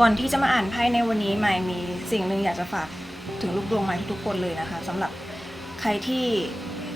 ก่อนที่จะมาอ่านไพ่ในวันนี้ไม่มีสิ่งหนึ่งอยากจะฝากถึงลูกดวงไม้ทุกๆคนเลยนะคะสำหรับใครที่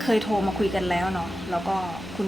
เคยโทรมาคุยกันแล้วเนาะแล้วก็คุณ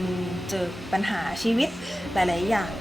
เจอปัญหาชีวิตหลาย ๆ อย่าง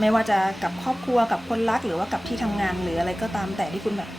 ไม่ว่าจะกับครอบครัวกับคนรักหรือว่ากับที่ทำงานหรืออะไรก็ตามแต่ที่คุณแบบ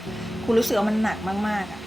คุณรู้สึกว่ามันหนักมากๆอะ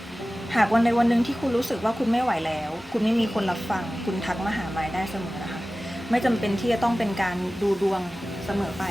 หากวันใดวันหนึ่งที่คุณรู้สึกว่าคุณไม่ไหวแล้ว คุณไม่มีคนรับฟัง คุณทักมาหาไม้ได้เสมอนะคะ ไม่จำเป็นที่จะต้องเป็นการดูดวงเสมอไป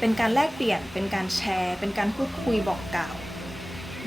เป็นการแลกเปลี่ยน เป็นการแชร์ เป็นการพูดคุยบอกกล่าว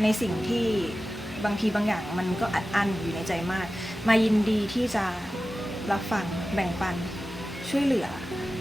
ในสิ่งที่บางทีบางอย่างมันก็อัดอั้นอยู่ในใจมาก มายินดีที่จะรับฟังแบ่งปันช่วยเหลือ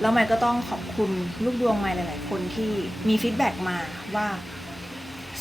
แล้วไม่ก็ต้องขอบคุณลูกดวงไม้หลาย ๆ คนที่มีฟีดแบ็กมาว่า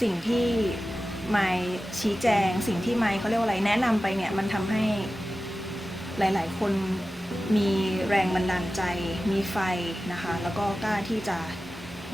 สิ่งที่ไม้ชี้แจง สิ่งที่ไม้เขาเรียกว่าอะไรแนะนำไปเนี่ยมันทำให้หลาย ๆ คนมีแรงบันดาลใจ มีไฟนะคะ แล้วก็กล้าที่จะ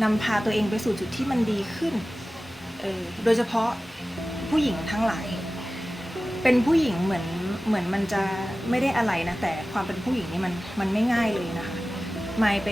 นำพาตัวเองไปสู่จุดที่มันดีขึ้น เออ โดยเฉพาะผู้หญิงทั้งหลาย เป็นผู้หญิงเหมือนเหมือนมันจะไม่ได้อะไรนะ แต่ความเป็นผู้หญิงนี่มันมันไม่ง่ายเลยนะคะมายไป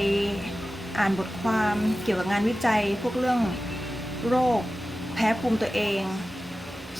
อ่านบทความเกี่ยวกับงานวิจัยพวกเรื่องโรค แพ้ภูมิตัวเอง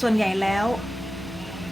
ส่วนใหญ่แล้ว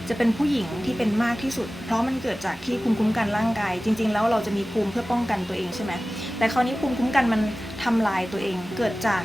จะเป็นผู้หญิงที่เป็นมากที่สุด เพราะมันเกิดจากที่ภูมิคุ้มกันร่างกาย จริง ๆ แล้วเราจะมีภูมิเพื่อป้องกันตัวเองใช่ไหมแต่คราวนี้ภูมิคุ้มกันมัน ทำลายตัวเอง เกิดจาก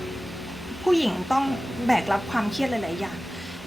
ผู้หญิงต้องแบกรับความเครียดหลาย ๆ อย่าง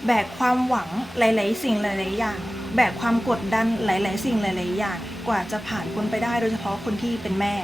แบกความหวังหลาย ๆ สิ่งหลาย ๆ อย่าง แบกความกดดันหลาย ๆ สิ่งหลาย ๆ อย่าง กว่าจะผ่านพ้นไปได้โดยเฉพาะคนที่เป็นแม่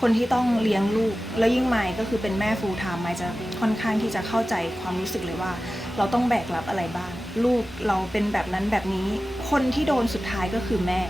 คนที่ต้องเลี้ยงลูก แล้วยิ่งไมค์ก็คือเป็นแม่ฟูลไทม์ไมค์จะค่อนข้างที่จะเข้าใจความรู้สึกเลยว่า เราต้องแบกรับอะไรบ้าง ลูกเราเป็นแบบนั้นแบบนี้ คนที่โดนสุดท้ายก็คือแม่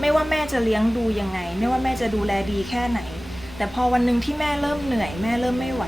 ไม่ว่าแม่จะเลี้ยงดูยังไง ไม่ว่าแม่จะดูแลดีแค่ไหน แต่พอวันหนึ่งที่แม่เริ่มเหนื่อย แม่เริ่มไม่ไหว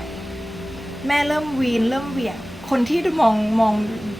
แม่เริ่มวีนเริ่มเหวี่ยง คนที่มองมอง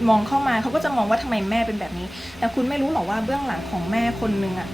มองเข้ามาเขาก็จะมองว่าทำไมแม่เป็นแบบนี้ แต่คุณไม่รู้หรอกว่าเบื้องหลังของแม่คนหนึ่งอะ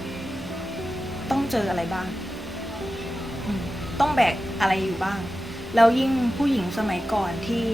ต้องเจออะไรบ้างต้องแบกอะไรอยู่บ้าง แล้วยิ่งผู้หญิงสมัยก่อนที่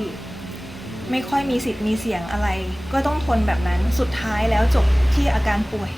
ไม่ค่อยมีสิทธิ์มีเสียงอะไร ก็ต้องทนแบบนั้นสุดท้ายแล้วจบที่อาการป่วย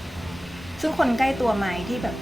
ซึ่งคนใกล้ตัวไม้ที่แบบ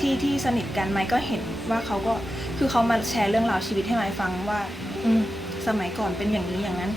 ที่ที่สนิทกันไม้ก็เห็นว่าเขาก็คือเขามาแชร์เรื่องราวชีวิตให้ไม้ฟังว่า อืมสมัยก่อนเป็นอย่างนี้อย่างนั้น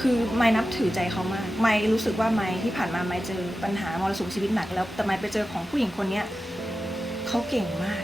คือไม่นับถือใจเขามากไม่รู้สึกว่าไม่ที่ผ่านมาไม่เจอปัญหามรสุมชีวิตหนักแล้ว แต่ไม่ไปเจอของผู้หญิงคนเนี้ยเขาเก่งมาก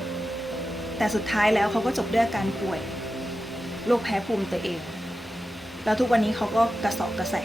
แต่สุดท้ายแล้วเขาก็จบด้วยอาการป่วยโรคแพ้ภูมิตัวเอง แล้วทุกวันนี้เขาก็กระสอบกระแส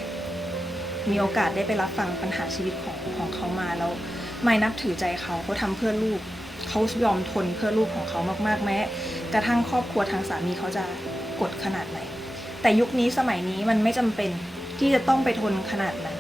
มีโอกาสได้ไปรับฟังปัญหาชีวิตของของเขามาแล้ว ไม่นับถือใจเขาเขาทำเพื่อลูก เขายอมทนเพื่อลูกของเขามากๆแม้กระทั่งครอบครัวทางสามีเขาจะกดขนาดไหน แต่ยุคนี้สมัยนี้มันไม่จำเป็นที่จะต้องไปทนขนาดนั้น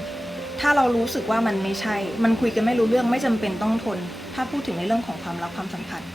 ถ้าเรารู้สึกว่ามันไม่ใช่ มันคุยกันไม่รู้เรื่องไม่จำเป็นต้องทน ถ้าพูดถึงในเรื่องของความรักความสัมพันธ์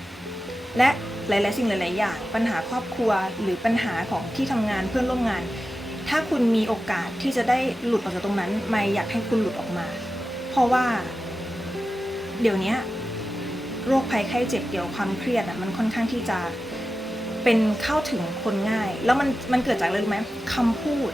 และหลาย ๆ สิ่งหลาย ๆ อย่าง ปัญหาครอบครัวหรือปัญหาของที่ทำงานเพื่อนร่วมงาน ถ้าคุณมีโอกาสที่จะได้หลุดออกจากตรงนั้น ไม่อยากให้คุณหลุดออกมา เพราะว่า เดี๋ยวนี้ โรคภัยไข้เจ็บเกี่ยวความเครียดอะมันค่อนข้างที่จะเป็นเข้าถึงคนง่าย แล้วมันมันเกิดจากอะไรรู้ไหมคำพูด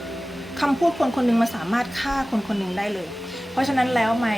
คำพูดคนคนนึงมันสามารถฆ่าคนคนหนึงได้เลย เพราะฉะนั้นแล้วไม่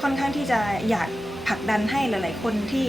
ค่อนข้างที่จะอยากผลักดันให้หลาย ๆ คนที่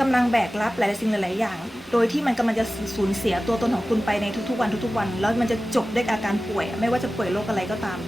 กำลังแบกรับหลายๆสิ่งหลาย ๆ อย่าง โดยที่มันกำลังจะสูญเสียตัวตนของคุณไปในทุก ๆ วันทุก ๆ วัน แล้วมันจะจบด้วยอาการป่วย ไม่ว่าจะป่วยโรคอะไรก็ตาม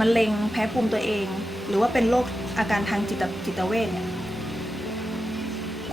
มะเร็งแพ้ภูมิตัวเอง หรือว่าเป็นโรคอาการทางจิตจิตเวชเนี่ย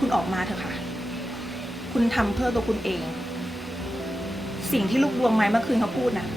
คุณออกมาเถอะค่ะ คุณทำเพื่อตัวคุณเอง สิ่งที่ลูกดวงไม้เมื่อคืนเขาพูดนะ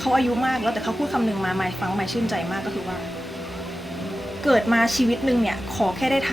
เขาอายุมากแล้วแต่เขาพูดคำหนึ่งมาไม้ฟังไม้ชื่นใจมากก็คือว่า เกิดมาชีวิตหนึ่งเนี่ย ขอแค่ได้ท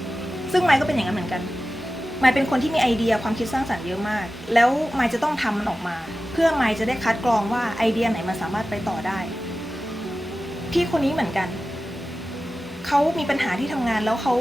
ำซึ่งไม้ก็เป็นอย่างนั้นเหมือนกันไม้เป็นคนที่มีไอเดียความคิดสร้างสรรค์เยอะมาก แล้วไม้จะต้องทำมันออกมา เพื่อไม้จะได้คัดกรองว่าไอเดียไหนมันสามารถไปต่อได้ พี่คนนี้เหมือนกันเขามีปัญหาที่ทำงานแล้วเขา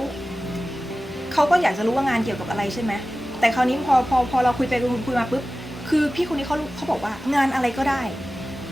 เขาก็อยากจะรู้ว่างานเกี่ยวกับอะไรใช่ไหมแต่คราวนี้พอพอพอเราคุยไปคุยมาปุ๊บคือพี่คนนี้เขาเขาบอกว่างานอะไรก็ได้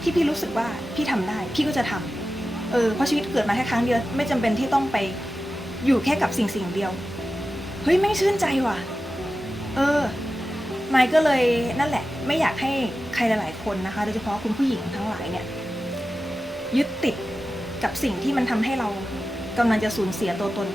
ที่พี่รู้สึกว่าพี่ทำได้ พี่ก็จะทำเออเพราะชีวิตเกิดมาแค่ครั้งเดียวไม่จำเป็นที่ต้องไปอยู่แค่กับสิ่งสิ่งเดียวเฮ้ยไม่ชื่นใจว่ะ เออไมค์ก็เลยนั่นแหละ ไม่อยากให้ใครหลาย ๆ คนนะคะโดยเฉพาะคุณผู้หญิงทั้งหลายเนี่ยยึดติดกับสิ่งที่มันทำให้เรากำลังจะสูญเสียตัวตน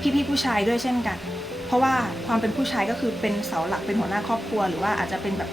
พี่ๆผู้ชายด้วยเช่นกัน เพราะว่าความเป็นผู้ชายก็คือเป็นเสาหลักเป็นหัวหน้าครอบครัว หรือว่าอาจจะเป็นแบบ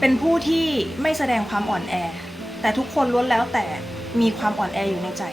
เป็นผู้ที่ไม่แสดงความอ่อนแอ แต่ทุกคนล้วนแล้วแต่มีความอ่อนแออยู่ในใจ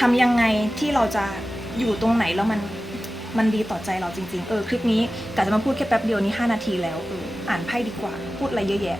ทำยังไงที่เราจะอยู่ตรงไหนแล้วมันมันดีต่อใจเราจริง ๆ เออคลิปนี้กะจะมาพูดแค่แป๊บเดียวนี้5นาทีแล้วเอออ่านไพ่ดีกว่า พูดอะไรเยอะแยะ